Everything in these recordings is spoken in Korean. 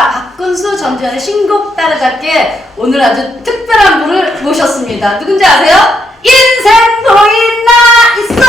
자, 박근수 전지현의 신곡 따라잡기에 오늘 아주 특별한 분을 모셨습니다. 누군지 아세요? 인생 보이나 있어!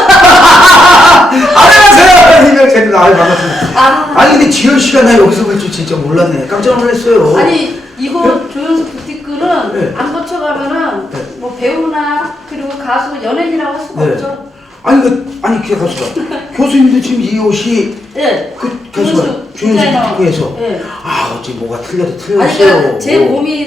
안녕하세요. 이명철입니다. 아유, 반갑습니다. 아, 아니, 근데 지현 씨가 나 여기서 볼 줄 진짜 몰랐네. 깜짝 놀랐어요. 아니 이거 조연수 부티크는 네. 안 거쳐가면은 네. 뭐 배우나 그리고 가수 연예인이라고 할 수가 네. 없죠. 아니, 그, 아니, 그 가수가. 교수님도 지금 이 옷이 네. 그 가수가 조연수 디자이너. 부탁해서. 네. 아, 어찌 뭐가 틀려도 아니 틀렸어요. 그러니까 제 몸이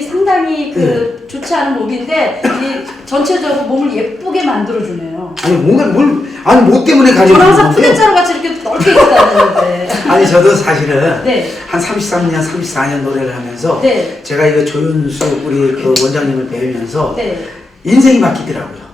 상당히 그 네. 좋지 않은 몸인데 이 전체적으로 몸을 예쁘게 만들어 주네요. 아니, 뭔가 뭘, 아니, 뭐 때문에 가지고 저는 항상 있는 건데요? 푸대자루 같이 이렇게 넓게 입고 다니는데. 아니, 저도 사실은 네. 한 33년, 34년 노래를 하면서 네. 제가 이거 조윤수 우리 그 원장님을 배우면서 네. 인생이 바뀌더라고요.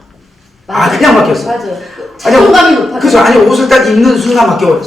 아, 그냥 바뀌었어. 맞아. 자존감이 높아져. 그죠. 아니, 옷을 딱 입는 순간. 그건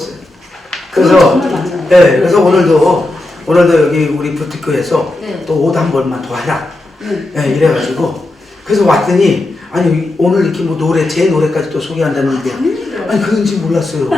그래서, 정말. 네, 그래서 오늘도, 오늘도 여기 우리 부티크에서 네. 또 옷 한 벌만 더 하라. 네. 네, 이래가지고. 그래서 왔더니, 아니, 오늘 이렇게 뭐 노래, 제 노래까지 또 소개한다는데. 당연히요. 아니, 그런지 몰랐어요.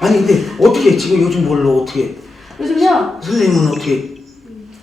아니, 근데 어떻게, 지금 요즘 뭘로 어떻게, 요즘요. 선생님은 어떻게,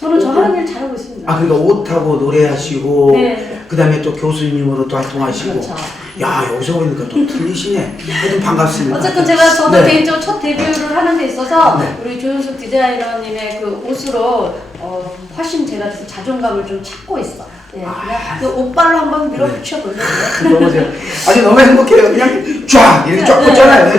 저는 저 하는 일 잘하고 있습니다. 아, 그러니까 옷하고 노래하시고, 네. 그 다음에 또 교수님으로 또 활동하시고. 그렇죠. 야, 여기서 보니까 또 틀리시네. 하여튼 반갑습니다. 어쨌든 제가 저도 네. 개인적으로 첫 데뷔를 하는 데 있어서 네. 우리 조윤숙 디자이너님의 그 옷으로 어, 훨씬 제가 좀 자존감을 좀 찾고 있어요. 예, 그냥 그 옷발로 한번 밀어붙여 보려고요. 너무 제가 아니 너무 행복해요. 그냥 쫙 이렇게 쫙 꽂잖아요. 네.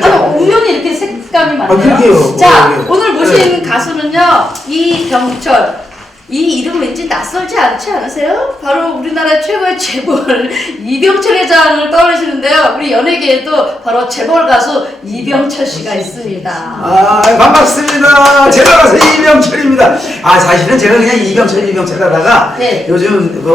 쫙. 아니, 음면이 이렇게 색감이 많네요. 그러게요. 자, 그러게요. 오늘 모신 네. 가수는요, 이병철. 이 이름 왠지 낯설지 않지 않으세요? 바로 우리나라 최고의 재벌 이병철 회장을 떠올리시는데요. 우리 연예계에도 바로 재벌 가수 이병철 씨가 있습니다. 아 반갑습니다. 제가 가수 이병철입니다. 아 사실은 제가 그냥 이병철 이병철 하다가 네. 요즘 그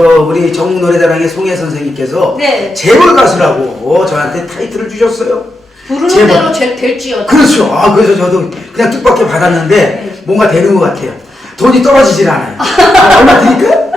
우리 전국 노래자랑의 송혜 선생님께서 네. 재벌 가수라고 저한테 타이틀을 주셨어요. 부르는. 대로 될, 될지어다. 그렇죠. 아 그래서 저도 그냥 뜻밖의 받았는데 네. 뭔가 되는 것 같아요. 돈이 떨어지질 않아요. 아, 얼마 드릴까?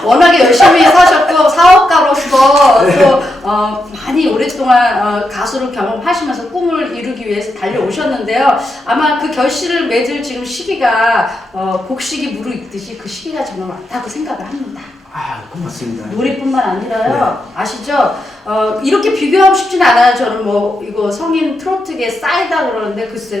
워낙에 열심히 사셨고 사업가로서 네. 또 어, 많이 오랫동안 어, 가수를 경험하시면서 꿈을 이루기 위해서 달려오셨는데요. 아마 그 결실을 맺을 지금 시기가 어, 곡식이 무르익듯이 그 시기가 정말 왔다고 생각을 합니다. 아 고맙습니다. 노래뿐만 아니라요. 네. 아시죠? 어, 이렇게 비교하고 싶진 않아요. 저는 뭐 이거 성인 트로트계 싸이다 그러는데 글쎄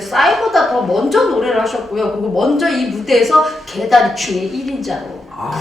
싸이보다 더 먼저 노래를 하셨고요. 그리고 먼저 이 무대에서 개다리춤의 1인자로. 아,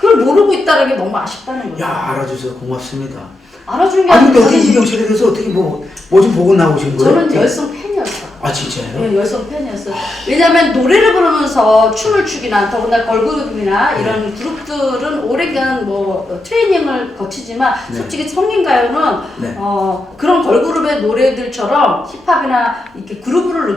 그걸 모르고 있다는 게 너무 아쉽다는 거죠. 야 알아주셔서 고맙습니다. 알아준 게 아니 근데 아니라 어떻게 이병철에 대해서 어떻게 뭐 뭐 좀 보고 나오신 거예요? 저는 열성 팬이었어요. 아 진짜요? 네, 열성 팬이었어요. 왜냐면 노래를 부르면서 춤을 추기나 더군다나 걸그룹이나 네. 이런 그룹들은 오래간 뭐 트레이닝을 거치지만 네. 솔직히 성인 가요는 네. 어, 그런 걸그룹의 노래들처럼 힙합이나 이렇게 그룹을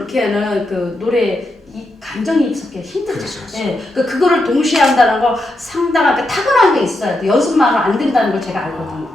넣기에는 그 노래 이 감정이 있었기 힘들죠. 그렇죠, 그렇죠. 예, 그 그거를 동시에 한다는 건 상당하게 타고난 게 있어야 돼. 연습만으로 안 된다는 걸 제가 알거든요.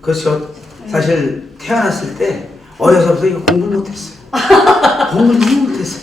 그렇죠. 사실 태어났을 때 어려서부터 이거 공부를 못했어요. 공부를 너무 못했어요.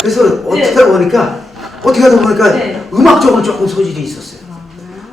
그래서 어떻게 보니까 어떻게 하다 보니까 네. 음악 쪽은 조금 소질이 있었어요.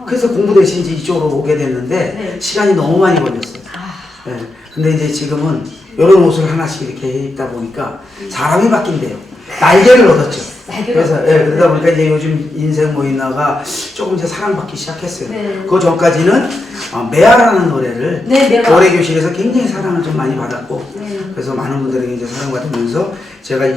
그래서 공부 대신 이제 이쪽으로 오게 됐는데 네. 시간이 너무 많이 걸렸어요. 아, 예. 근데 이제 지금은 이런 옷을 하나씩 이렇게 입다 보니까 사람이 바뀐대요. 날개를 얻었죠. 그래서 예, 그러다 보니까 이제 요즘 인생 모이나가 조금 이제 사랑받기 시작했어요. 네. 그 전까지는 어, 메아라는 노래를 네, 메아. 노래 교실에서 굉장히 사랑을 좀 많이 받았고 네. 그래서 많은 분들에게 이제 사랑받으면서 제가 이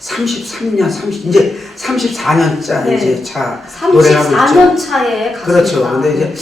33년, 30 이제 34년짜 네. 이제 차 노래를 하고 있죠. 34년 차에 가수입니다. 그렇죠. 근데 이제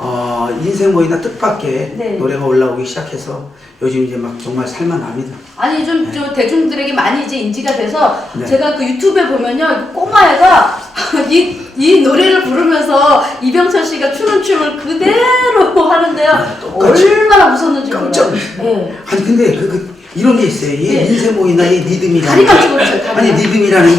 어, 인생 모이나 뜻밖의 네. 노래가 올라오기 시작해서 요즘 이제 막 정말 살만합니다. 아니 좀저 대중들에게 많이 이제 인지가 돼서 네. 제가 그 유튜브에 보면요 꼬마애가 이, 이 노래를 부르면서 이병철 씨가 추는 춤을 그대로 하는데요 네, 똑같이. 얼마나 깜짝 몰라요. 네. 아니 근데 그, 그 이런 게 있어요. 이 네. 인생 모이나 이. 찍어주세요, 다리만. 아니 리듬이라는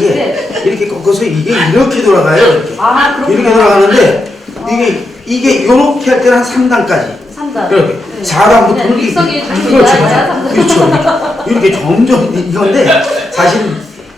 게 네. 이렇게 꺾어서 이게 이렇게 돌아가요. 이렇게. 아 그렇구나. 이렇게 돌아가는데 이게 이게 이렇게 할 때는 한 3단까지. 3단. 이렇게 네. 4단부터 네, 이렇게 일성이 그렇죠. 중이야, 삼단. 그렇죠. 이렇게 점점 이건데 사실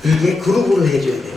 이게 그룹을 해줘야 돼요.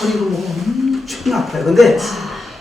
허리가 뭐 엄청 아파요. 근데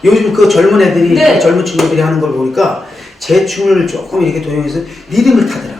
요즘 그 젊은 애들이 네. 그 젊은 친구들이 하는 걸 보니까 제 춤을 조금 이렇게 도용해서 리듬을 타더라고요.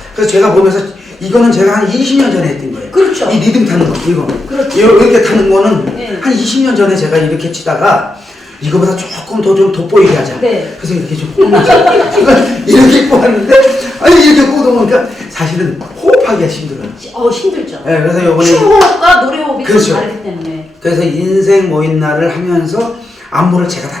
그래서 제가 보면서 이거는 제가 한 20년 전에 했던 거예요. 그렇죠. 이 리듬 타는 거 이거. 그렇죠. 이거 이렇게 타는 거는 네. 한 20년 전에 제가 이렇게 치다가 이거보다 조금 더 좀 돋보이게 하자. 네. 그래서 이렇게 좀 꼬면서 이걸 이렇게 꼬았는데 아니 이렇게 꼬다 보니까 사실은 호흡하기가 힘들어요. 어 힘들죠. 네, 그래서 요번에 춤호흡과 노래호흡이 그렇죠. 좀 다르기 때문에. 그래서 인생 모인 날을 하면서 안무를 제가 다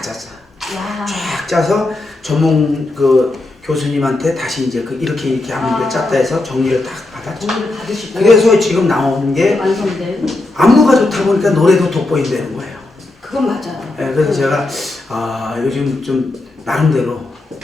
짰어요. 야. 쫙 짜서 전문 그 교수님한테 다시 이제 그 이렇게 이렇게 안무를 아. 짰다 해서 정리를 딱 받았죠. 오늘 받으시고. 그래서 지금 나온 게 완성된. 안무가 좋다 보니까 노래도 돋보인다는 거예요. 그건 맞아요. 예, 그래서 제가 아 요즘 좀 나름대로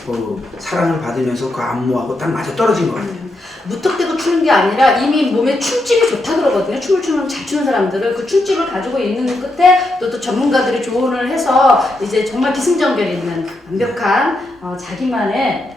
그 사랑을 받으면서 그 안무하고 딱 맞아 떨어진 것 같아요. 무턱대고 추는 게 아니라 이미 몸에 춤집이 좋다 그러거든요. 춤을 추는 잘 추는 사람들은 그 춤집을 가지고 있는 끝에 또, 또 전문가들이 조언을 해서 이제 정말 기승전결 있는 완벽한 어, 자기만의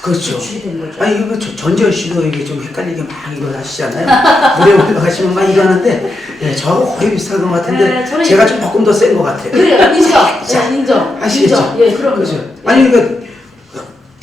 그렇죠. 된 거죠. 아니 이거 저- 전지현 씨도 이게 좀 헷갈리게 막 이걸 하시잖아요. 무대 올라가시면 막 이거 하는데 예, 저하고 거의 비슷한 것 같은데 네, 저는 제가 이- 조금 더 센 것 같아요. 그래요. 인정. 자, 네, 인정. 아시겠죠? 인정. 예, 그럼요. 그렇죠. 예. 아니 그러니까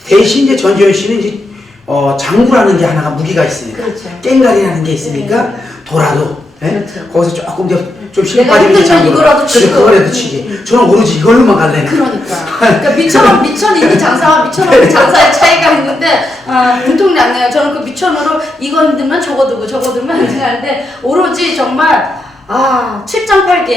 대신 이제 전지현 씨는 이제 어, 장구라는 게 하나가 무기가 있으니까 그렇죠. 깽가리라는 게 있으니까 네. 돌아도 예? 그렇죠. 거기서 조금 더 좀 내가 힘 빠지는 힘들면. 이거라도 치고. 그거라도 치기. 저는 오로지 이걸로만 갈래는. 그러니까. 그러니까 미천 미천 있는 장사와 미천 없는 장사의 차이가 있는데 아, 공통났네요. 저는 그 미천으로 이거 힘들면 저거 두고 저거 들면 네. 행진하는데 오로지 정말 아 7.8개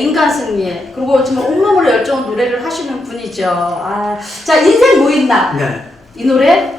인간 승리에 그리고 정말 온몸으로 열정 노래를 하시는 분이죠. 아, 자 인생 뭐 있나 네. 이 노래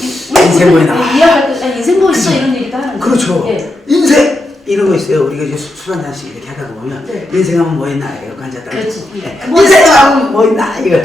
이, 우리 인생 뭐 있나? 이야기할 때 아, 인생 뭐 있어 이런 얘기도 하는데 그렇죠. 예. 인생 이런 거 있어요. 우리가 이제 술 한 잔씩 이렇게 하다 보면 네. 인생하면 뭐 있나 이거 앉았다. 그렇지. 네. 뭐 인생하면 뭐 있나 이거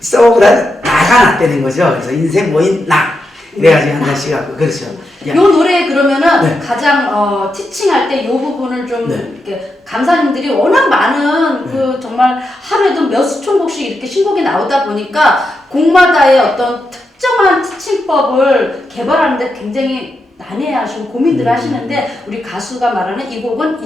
써보다 나가 났다는 거죠. 그래서 인생 뭐 있나 이래가지고 한 잔씩 하고 그렇죠. 야. 요 노래 그러면은 네. 가장 어, 티칭할 때 요 부분을 좀 네. 이렇게 감사님들이 워낙 많은 그 정말 하루에도 몇 수천 곡씩 이렇게 신곡이 나오다 보니까 곡마다의 어떤 특정한 티칭법을 개발하는데 굉장히 난해하시고 고민들 음. 하시는데 우리 가수가 말하는 이 곡은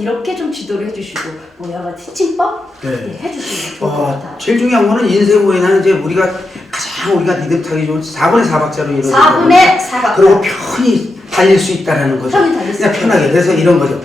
이렇게 좀 지도를 해주시고 뭐 여러 가지 티칭법 네. 네, 해주시면 좋을 것 어, 같아요. 제일 중요한 거는 인생 모인은 이제 우리가 가장 우리가 리듬 타기 좋은 4분의 4박자로 이루어져 4분의 4박자. 그리고 편히 달릴 수 있다라는 거죠. 편히 달릴 수 그냥 있다. 편하게. 그래서 이런 거죠.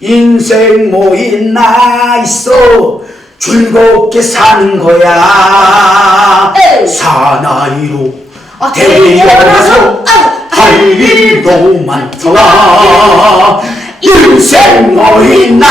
인생 뭐 있나 있어 즐겁게 사는 거야 에이. 사나이로 아, 태어나서 아유, 할 일도 많더라. 인생 뭐 있나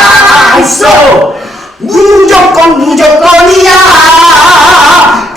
있어. 무조건 무조건이야.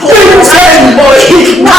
인생 뭐 있나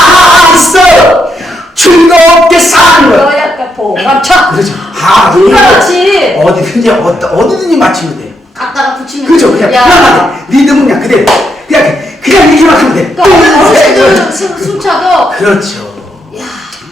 있어. 즐겁게 사는 거야 너 약간 보감차 그렇죠. 아 그렇지. 어디든지 어디, 어디든지 맞추면 돼요. 갖다가 붙이면 그렇죠 그냥 야. 편하게. 리듬은 그냥 그대로. 그냥 그냥 이렇게만 하면 돼 그러니까 어르신들 숨- 숨차도 그렇죠 야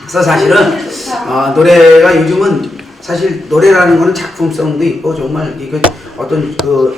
그래서 사실은 좋다. 어, 노래가 요즘은 사실 노래라는 거는 작품성도 있고 정말 이거 어떤 그,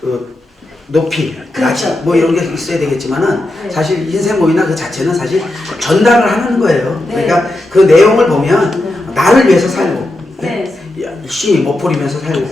그 높이, 그렇죠. 낮이 뭐 이런 게 있어야 되겠지만은 네. 사실 인생 모이나 그 자체는 사실 전달을 하는 거예요. 네. 그러니까 그 내용을 보면 나를 위해서 살고 네. 열심히 못 부리면서 살고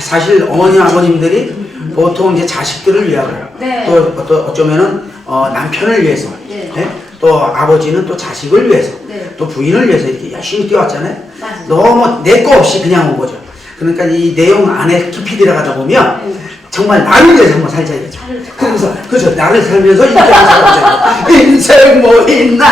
사실 어머니 아버님들이 보통 이제 자식들을 위하고 네. 또 어떠, 어쩌면은 어, 남편을 위해서 네. 예? 또 아버지는 또 자식을 위해서 네. 또 부인을 위해서 이렇게 열심히 뛰어왔잖아요. 맞아요. 너무 내 거 없이 그냥 온 거죠. 그러니까 이 내용 안에 깊이 들어가다 보면 네. 정말 나를 위해서 한번 살자 이거죠. 그러면서 그렇죠. 나를 살면서 인생을 살자. 인생 뭐 있나.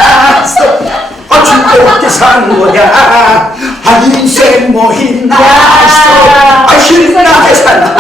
아 즐겁게 사는 거야. 아 인생 뭐 있나 있어. 아 신나게 산다.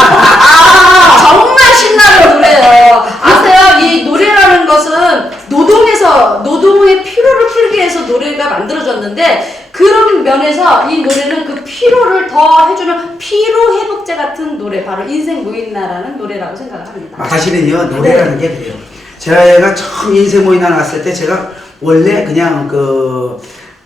정말 신나는 노래예요. 아세요? 이 노래라는 것은 노동에서 노동의 피로를 풀기 위해서 노래가 만들어졌는데 그런 면에서 이 노래는 그 피로를 더 해주는 피로 회복제 같은 노래 바로 인생 무인나라는 노래라고 생각을 합니다. 아, 사실은요 노래라는 게 그래요. 제가 처음 인생 모임나 나왔을 때 제가 원래 그냥 그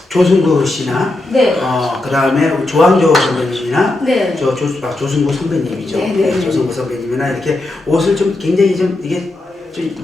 조승구 씨나 네. 어 그다음에 조항조 선배님이나 네. 저 조, 아, 조승구 선배님이죠. 네, 네, 네. 조승구 선배님이나 이렇게 옷을 좀 굉장히 좀 이게 좀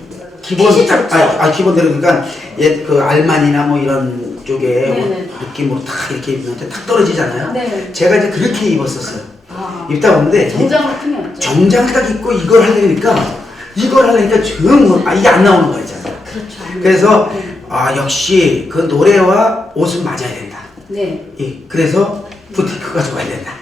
기본 딱. 아, 아 기본대로 그러니까 옛 그 알만이나 뭐 이런 쪽에 네, 옷 네. 느낌으로 탁 이렇게 입는데 탁 떨어지잖아요. 네. 제가 이제 그렇게 입었었어요. 아, 입다 보는데 정장으로 풀면 정장 딱 입고 이걸 하려니까 이걸 하려니까 정 아, 이게 안 나오는 거 있잖아요. 그렇죠. 그래서 네. 아 역시 그 노래와 옷은 맞아야 된다. 네. 예, 그래서 부티크가 좋아야 된다.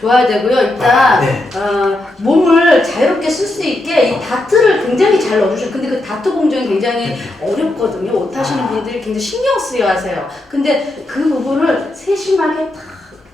좋아야 되고요. 일단 아, 네. 어, 몸을 자유롭게 쓸 수 있게 이 다트를 굉장히 잘 넣어주셔요. 근데 그 다트 공정이 굉장히 네. 어렵거든요. 옷 하시는 아. 분들이 굉장히 신경 쓰여 하세요. 근데 그 부분을 세심하게 다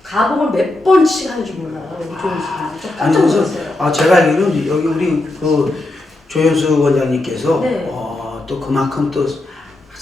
가공을 몇 번씩 하는 줄 몰라요. 우리. 저 아니 깜짝 그래서 놀랐어요. 아, 제가 알기로는 여기 우리 그 조현수 원장님께서 네. 어, 또 그만큼 또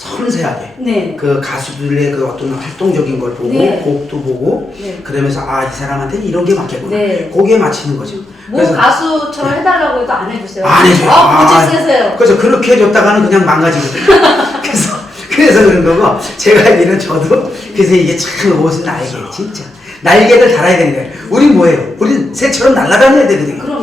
섬세하게 네. 그 가수들의 그 어떤 활동적인 걸 보고 네. 곡도 보고 네. 그러면서 아 이 사람한테는 이런 게 맞겠구나 네. 거기에 맞추는 거죠. 뭐 가수처럼 해달라고 해도 안 해주세요. 안 해줘요. 아, 아, 무지 세세요. 그래서 그렇게 해줬다가는 그냥 망가지거든요. 그래서 그래서 그런 거고 제가 알기로는 저도 그래서 이게 참 옷은 날개 진짜 날개를 달아야 되는 거예요. 우리 뭐예요? 우리는 새처럼 날아다녀야 되거든요. 그럼요.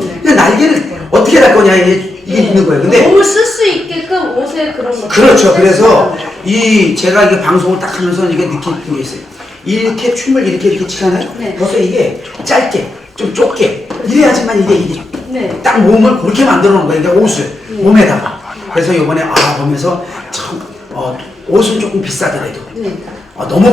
근데 날개를 어떻게 달 거냐 이게, 이게 네. 있는 거예요. 근데 몸을 쓸 수 있게끔 옷에 그런 거. 그렇죠. 그래서 이 제가 이게 방송을 딱 하면서 이게 느낀 게 있어요. 이렇게 춤을 이렇게 이렇게 치잖아요. 네. 벌써 이게 짧게 좀 좁게 이래야지만 이게 이게 네. 딱 몸을 그렇게 만들어 놓은 거예요. 그러니까 옷을 몸에다가. 그래서 이번에 아 보면서 참 어, 옷은 조금 비싸더라도 네. 어, 너무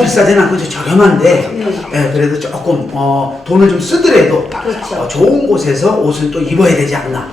비싸지는 않고 이제 저렴한데 네. 예, 그래도 조금 어, 돈을 좀 쓰더라도 그렇죠. 어, 좋은 곳에서 옷을 또 입어야 되지 않나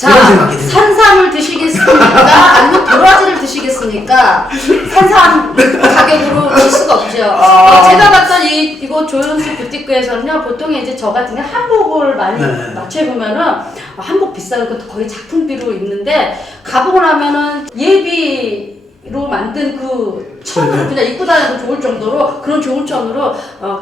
자, 생각이. 산삼을 드시겠습니까? 아니면 도라지를 드시겠습니까? 산삼 가격으로 줄 수가 없죠. 아. 어, 제가 봤던 이, 이거 조연수 부티크에서는요, 보통 이제 저 같은 게 한복을 많이 네. 맞춰보면은, 어, 한복 비싸고 거의 작품비로 입는데, 가복을 하면은 예비 로 만든 그 천을 네. 그냥 입고 다녀도 좋을 정도로, 그런 좋은 천으로, 어,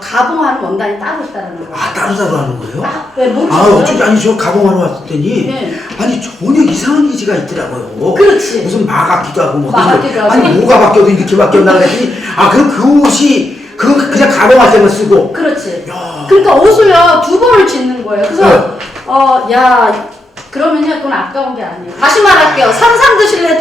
가봉하는 원단이 따로 있다는 거예요. 아 따로 따로 하는 거예요? 아, 왜, 뭔지 아? 어쩐지 아니 저 가봉하러 왔더니 네. 아니 전혀 이상한 기지가 있더라고요. 그렇지. 무슨 마 같기도 하고 뭐 마 같기도 하고. 아니 뭐가 바뀌어도 이렇게 바뀌었나 그랬더니 아 그럼 그 옷이 그건 그냥 가봉할 때만 쓰고 그렇지. 야. 그러니까 옷을요 두 번을 짓는 거예요. 그래서 네. 어야 그러면요 그건 아까운 게 아니에요. 다시 말할게요. 산삼 드실래?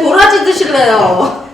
도라지 드실래요?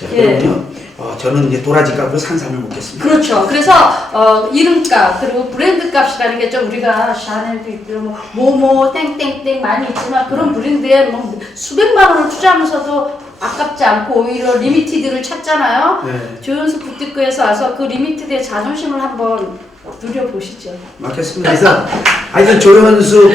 자, 자 예. 그러면요 어, 저는 이제 도라지 값으로 산삼을 먹겠습니다. 그렇죠. 그래서 어, 이름값 그리고 브랜드 값이라는 게 좀 우리가 샤넬도 있고 뭐 모모 땡땡땡 많이 있지만 그런 브랜드에 뭐 수백만 원을 투자하면서도 아깝지 않고 오히려 리미티드를 찾잖아요. 네. 조연수 부티크에서 와서 그 리미티드의 자존심을 한번 누려보시죠. 맞겠습니다. 그래서 하여튼 조현수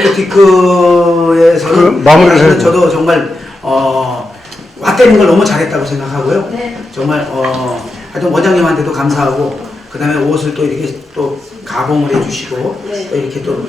부티크에서는 그 마무리를 해야죠. 저도 정말 어, 왔다는 걸 너무 잘했다고 생각하고요. 네. 정말 어, 하여튼 원장님한테도 감사하고 그 다음에 옷을 또 이렇게 또 가봉을 해주시고 네. 또 이렇게 또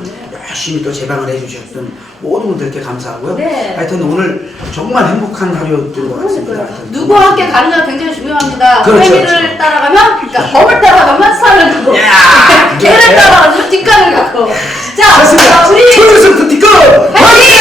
열심히 또 제방을 해주셨던 모든 분들께 감사하고요. 네. 하여튼 오늘 정말 행복한 하루였던 것 같습니다. 그러니까요. 하여튼 누구와 함께 가느냐가 굉장히 중요합니다. 그렇죠, 회미를 그렇죠. 따라가면, 그러니까 범을 따라가면 산을 가고, 야, 개를 네. 따라가면 뒷간을 가고. 자, 좋습니다. 어, 우리 조현수 부티크 화이팅!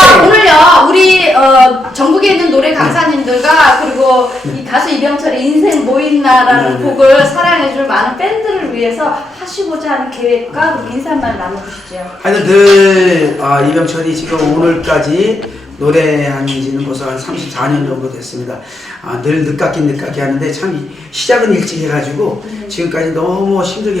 자, 오늘요, 우리, 어, 전국에 있는 노래 강사님들과, 그리고 이 가수 이병철의 인생 뭐 있나라는 네, 네. 곡을 사랑해줄 많은 팬들을 위해서 하시고자 하는 계획과 그리고 인사 한말 나눠주시죠. 하여튼 늘 아, 이병철이 지금 오늘까지 노래한 지는 벌써 한 34년 정도 됐습니다. 아, 늘 늦깎이 늦깎이 하는데 참 이- 시작은 일찍 해가지고 지금까지 너무 힘들게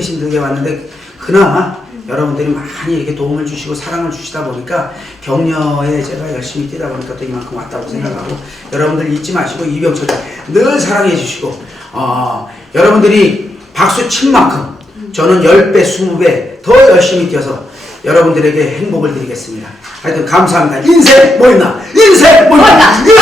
힘들게 왔는데 그나마 여러분들이 많이 이렇게 도움을 주시고 사랑을 주시다 보니까 격려에 제가 열심히 뛰다 보니까 또 이만큼 왔다고 생각하고 여러분들 잊지 마시고 이병철 늘 사랑해 주시고 어, 여러분들이 박수 친 만큼 저는 10배, 20배 더 열심히 뛰어서 여러분들에게 행복을 드리겠습니다. 하여튼 감사합니다. 인생 뭐 있나? 인생 뭐? 뭐 있나? 인생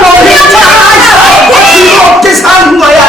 뭐 있나? 즐겁게 사는 거야.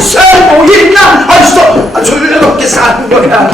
살 목이 있나? 아직도 소리를 높게 사는 거야.